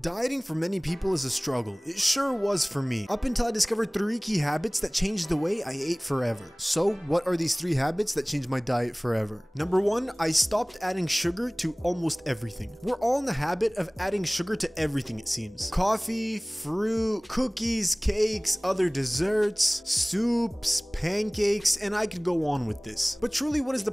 Dieting for many people is a struggle. It sure was for me. Up until I discovered three key habits that changed the way I ate forever. So, what are these three habits that changed my diet forever? Number one, I stopped adding sugar to almost everything. We're all in the habit of adding sugar to everything, it seems. Coffee, fruit, cookies, cakes, other desserts, soups, pancakes, and I could go on with this. But truly, what is the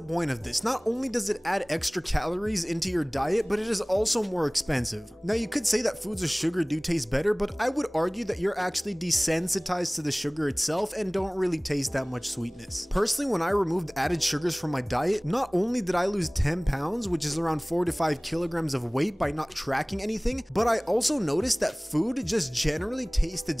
point of this? Not only does it add extra calories into your diet, but it is also more expensive. Now, you could say that foods with sugar do taste better, but I would argue that you're actually desensitized to the sugar itself and don't really taste that much sweetness. Personally, when I removed added sugars from my diet, not only did I lose 10 pounds, which is around 4 to 5 kilograms of weight by not tracking anything, but I also noticed that food just generally tasted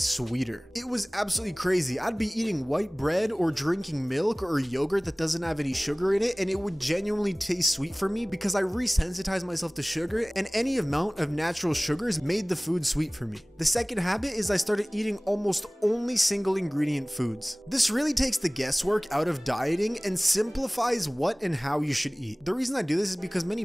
sweeter. It was absolutely crazy. I'd be eating white bread or drinking milk or yogurt that doesn't have any sugar in it, and it would genuinely taste sweet for me because I resensitized myself to sugar, and any amount of natural sugars made the food sweet for me. The second habit is I started eating almost only single ingredient foods. This really takes the guesswork out of dieting and simplifies what and how you should eat. The reason I do this is because many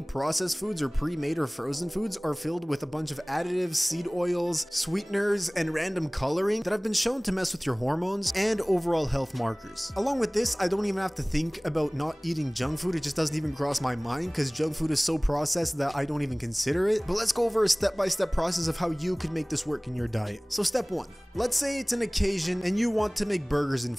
processed foods or pre-made or frozen foods are filled with a bunch of additives, seed oils, sweeteners, and random coloring that have been shown to mess with your hormones and overall health markers. Along with this, I don't even have to think about not eating junk food. It just doesn't even cross my mind because junk food is so processed that I don't even consider it. But let's go over a step-by-step -step process process of how you could make this work in your diet. So step one, let's say it's an occasion and you want to make burgers and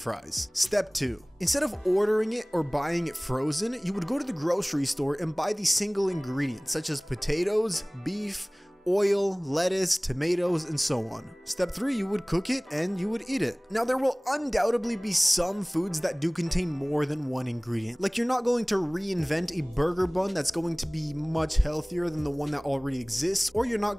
fries. Step two, Instead of ordering it or buying it frozen, you would go to the grocery store and buy the single ingredients such as potatoes, beef, oil, lettuce, tomatoes, and so on. Step 3, you would cook it and you would eat it. Now there will undoubtedly be some foods that do contain more than one ingredient. Like you're not going to reinvent a burger bun that's going to be much healthier than the one that already exists, or you're not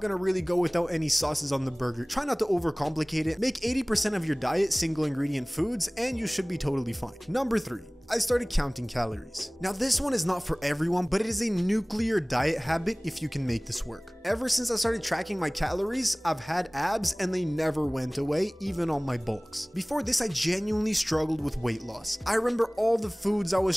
going to really go without any sauces on the burger. Try not to overcomplicate it. Make 80% of your diet single ingredient foods and you should be totally fine. Number 3, I started counting calories. Now this one is not for everyone, but it is a nuclear diet habit if you can make this work. Ever since I started tracking my calories, I've had abs and they never went away, even on my bulks. Before this, I genuinely struggled with weight loss. I remember all the foods I was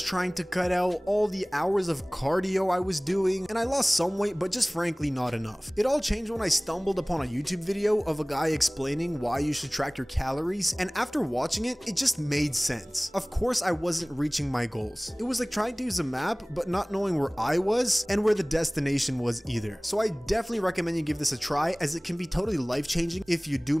trying to cut out, all the hours of cardio I was doing, and I lost some weight, but just frankly not enough. It all changed when I stumbled upon a YouTube video of a guy explaining why you should track your calories, and after watching it, it just made sense. Of course, I wasn't reaching my goals. It was like trying to use a map, but not knowing where I was and where the destination was either. So I definitely recommend you give this a try as it can be totally life changing if you do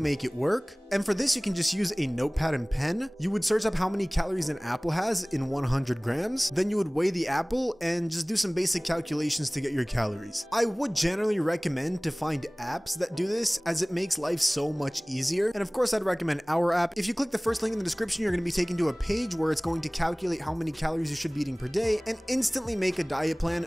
make it work. And for this, you can just use a notepad and pen. You would search up how many calories an apple has in 100 grams. Then you would weigh the apple and just do some basic calculations to get your calories. I would generally recommend to find apps that do this as it makes life so much easier. And of course, I'd recommend our app. If you click the first link in the description, you're going to be taken to a page where it's going to calculate calculate how many calories you should be eating per day, and instantly make a diet plan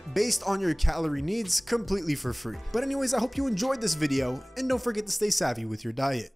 based on your calorie needs completely for free. But anyways, I hope you enjoyed this video, and don't forget to stay savvy with your diet.